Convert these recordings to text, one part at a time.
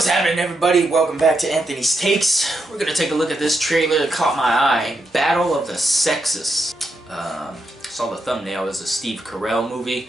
What's happening everybody? Welcome back to Anthony's Takes. We're gonna take a look at this trailer that caught my eye. Battle of the Sexes. Um, saw the thumbnail, it's a Steve Carell movie.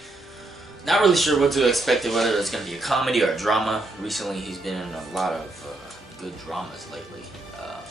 Not really sure what to expect, whether it's gonna be a comedy or a drama. Recently he's been in a lot of uh, good dramas lately. Uh,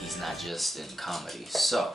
he's not just in comedy, so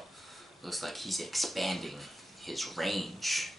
looks like he's expanding his range.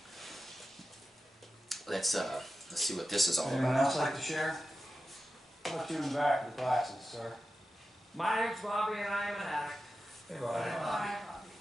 Let's uh, let's see what this is all Anyone about. else like to share? How about you in the back with the glasses, sir? My name's Bobby and I'm an addict. Hey, Bobby.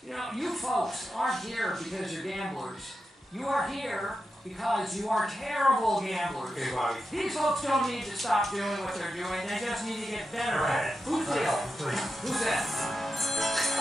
You know, you folks aren't here because you're gamblers. You are here because you are terrible gamblers. Hey, Bobby. These folks don't need to stop doing what they're doing, they just need to get better at it. Who's Dale? Who's that?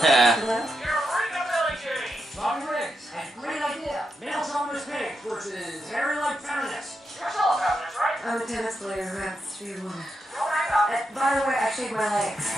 You're a freak Billy James! Bobby Riggs. And great idea. Male chauvinist pig versus hairy-like feminist. I'm a tennis player who has three women. Don't. Uh, by the way, I shaved my legs.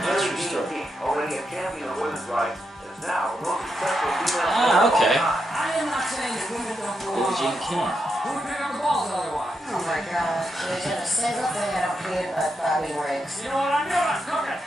That's your story. already a champion of women's rights, is now the most successful female Ah, okay. I am not saying that women don't belong. Billie Jean King. Who would pick up the balls otherwise? Oh my god. There's a single thing I don't hate about Bobby Riggs. You know what I'm doing? I'm cooking.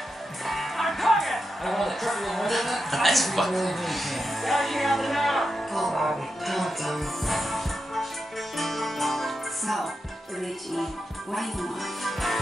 I'm cooking. I want to triple the window. That's fun. Yeah, you got it now. What do you want?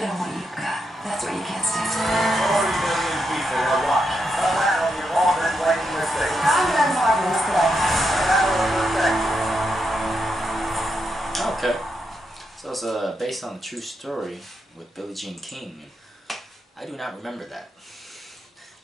Want bit of what you've. That's what you can't stand. Forty million people are watching. Battle you've all been to see. I'm sexes. Okay. So it's uh, based on a true story with Billie Jean King. I do not remember that.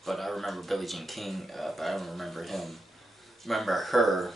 But I remember Billie Jean King, uh, but I don't remember him. Remember her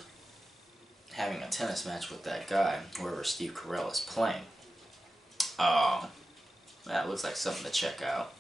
having a tennis match with that guy, whoever Steve Carell is playing. Um, that looks like something to check out.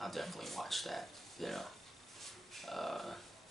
I'll definitely watch that. You know, uh,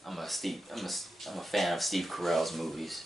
I'm a Steve. I'm a, I'm a fan of Steve Carell's movies.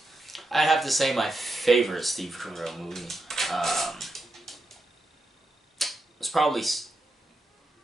I have to say my favorite Steve Carell movie um, was probably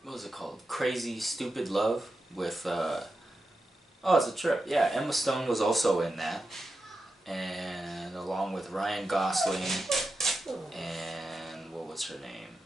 what was it called? Crazy Stupid Love with uh, oh it's a trip yeah Emma Stone was also in that and along with Ryan Gosling and what was her name?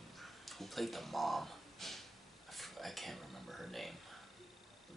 Who played the mom? I, can't remember her name.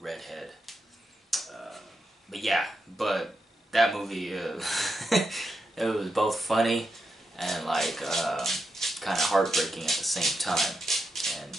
Redhead. Uh, but yeah, but that movie, uh, it was both funny and like uh, kind of heartbreaking at the same time. And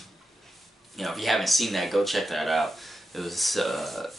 you know, if you haven't seen that, go check that out. It was uh,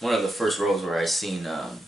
one of the first roles where I seen. Um,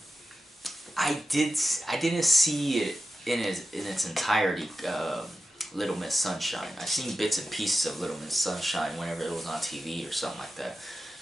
I did. I didn't see it in its in its entirety. Um, Little Miss Sunshine. I've seen bits and pieces of Little Miss Sunshine whenever it was on TV or something like that,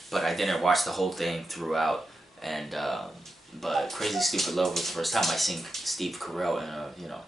but I didn't watch the whole thing throughout. And um, but Crazy Stupid Love was the first time I seen Steve Carell in a you know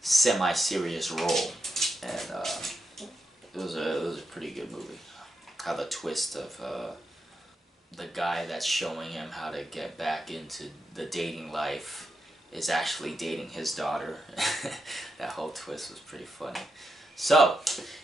semi-serious role, and uh, it was a it was a pretty good movie. How the twist of uh, the guy that's showing him how to get back into the dating life is actually dating his daughter. that whole twist was pretty funny. So,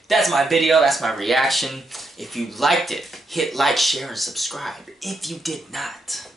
that's my video, that's my reaction. If you liked it, hit like, share, and subscribe. If you did not,